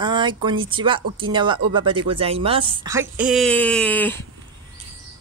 はい、こんにちは。沖縄おばばでございます。はい、えー、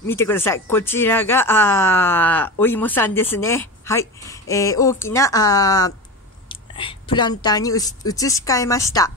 見てください。こちらが、あーお芋さんですね。はい、えー、大きな、あープランターに移し替えました。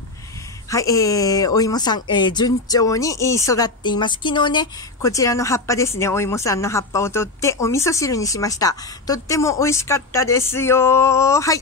はい、えー、お芋さん、えー、順調に育っています。昨日ね、こちらの葉っぱですね、お芋さんの葉っぱを取ってお味噌汁にしました。とっても美味しかったですよ。はい。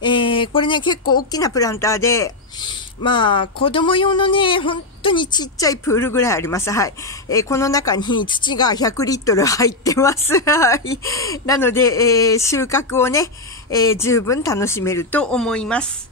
えー、これね、結構大きなプランターで、まあ、子供用のね、本当にちっちゃいプールぐらいあります。はい。えー、この中に土が100リットル入ってます。はい。なので、えー、収穫をね、えー、十分楽しめると思います。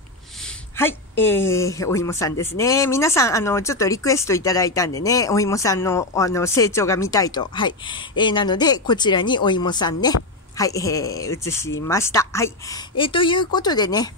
はい。えー、お芋さんですね。皆さん、あの、ちょっとリクエストいただいたんでね、お芋さんの、あの、成長が見たいと。はい。えー、なので、こちらにお芋さんね、はい、えー、移しました。はい。えー、ということでね、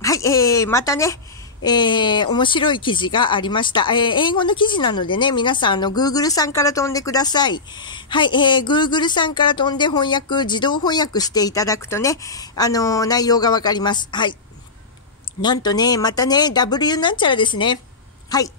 はい、えー、またね、えー、面白い記事がありました。えー、英語の記事なのでね、皆さん、あの、Google さんから飛んでください。はい、えー、Google さんから飛んで翻訳、自動翻訳していただくとね、あのー、内容がわかります。はい。なんとね、またね、W なんちゃらですね。はい。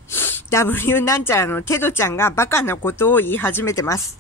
W なんちゃらのテドちゃんがバカなことを言い始めてます。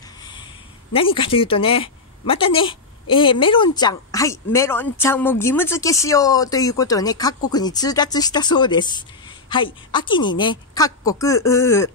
何かというとね、またね、えー、メロンちゃん。はい。メロンちゃんも義務付けしようということをね、各国に通達したそうです。はい。秋にね、各国、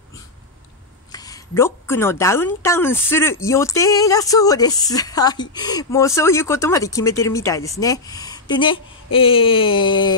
ロックのダウンタウンする予定だそうです。はい。もうそういうことまで決めてるみたいですね。でね、え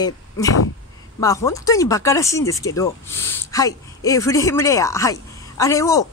ー、まあ本当にバカらしいんですけど、はい。えー、フレームレア。はい。あれを、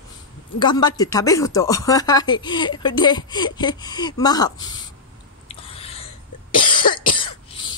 頑張って食べろと。はい。で、まあ、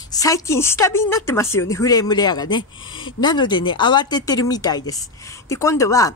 最近下火になってますよね、フレームレアがね。なのでね、慌ててるみたいです。で、今度は、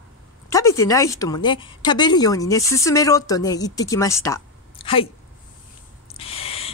食べてない人もね、食べるようにね、進めろとね、言ってきました。はい。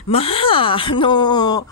まあ、あのー、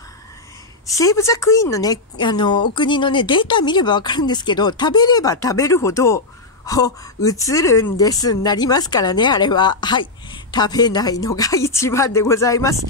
セーブ・ザ・クイーンのね、あの、お国のね、データ見ればわかるんですけど、食べれば食べるほど、ほ、映るんです、なりますからね、あれは。はい。食べないのが一番でございます。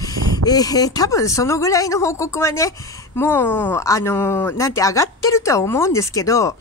えー、多分そのぐらいの報告はね、もう、あのー、なんて上がってるとは思うんですけど、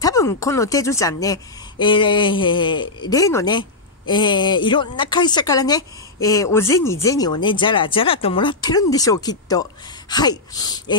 多分このテドちゃんね、えー、例のね、えー、いろんな会社からね、えー、お銭銭をね、じゃらじゃらともらってるんでしょう、きっと。はい。え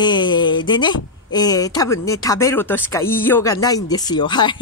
ー、でね、えー、多分ね、食べろとしか言いようがないんですよ。はい。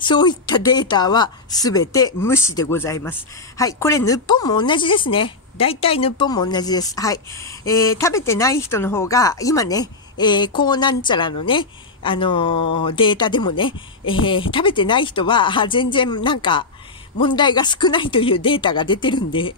そういったデータはすべて無視でございます。はい。これ、日本も同じですね。大体日本も同じです。はい。えー、食べてない人の方が、今ね、えー、こうなんちゃらのね、あのー、データでもね、えー、食べてない人は、全然なんか、問題が少ないというデータが出てるんで、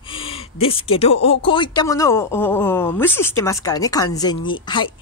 ですけど、こういったものを無視してますからね、完全に。はい。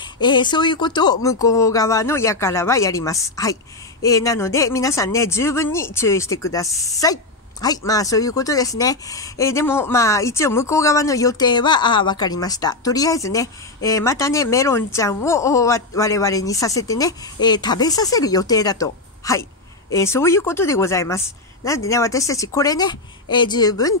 えー、そういうことを向こう側のやからはやります。はい。えー、なので、皆さんね、十分に注意してください。はい。まあ、そういうことですね。えー、でも、まあ、一応向こう側の予定は、あわかりました。とりあえずね、えまたね、メロンちゃんを我々にさせてね、え食べさせる予定だと。はい。えそういうことでございます。なんでね、私たちこれね、え、十分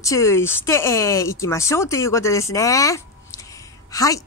注意して、えー、いきましょうということですね。はい。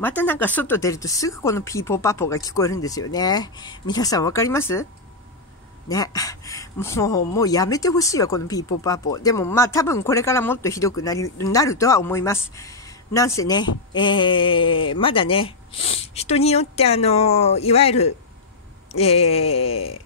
またなんか外出るとすぐこのピーポーパポが聞こえるんですよね。皆さんわかります？ね。もう、もうやめてほしいわ、このピーポーパーポー。でもまあ多分これからもっとひどくなり、なるとは思います。なんせね、えー、まだね、人によってあの、いわゆる、えー、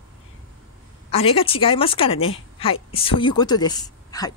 あれが違いますからね。はい。そういうことです。はい。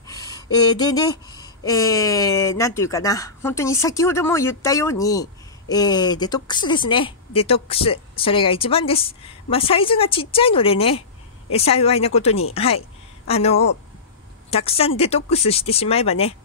えー、でね、えー、なんていうかな。本当に先ほども言ったように、えー、デトックスですね。デトックス。それが一番です。まあ、サイズがちっちゃいのでね、え、幸いなことに、はい。あの、たくさんデトックスしてしまえばね、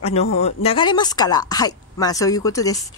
あの、流れますから、はい。まあ、そういうことです。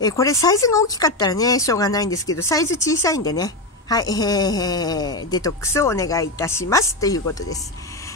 えー、これサイズが大きかったらね、しょうがないんですけど、サイズ小さいんでね、はい、えー、デトックスをお願いいたします。ということです。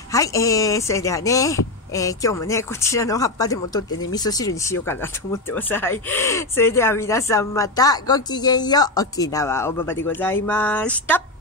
はい、えー、それではね、えー、今日もね、こちらの葉っぱでも取ってね、味噌汁にしようかなと思ってます。はい。それでは皆さんまたごきげんよう。沖縄おばばでございました。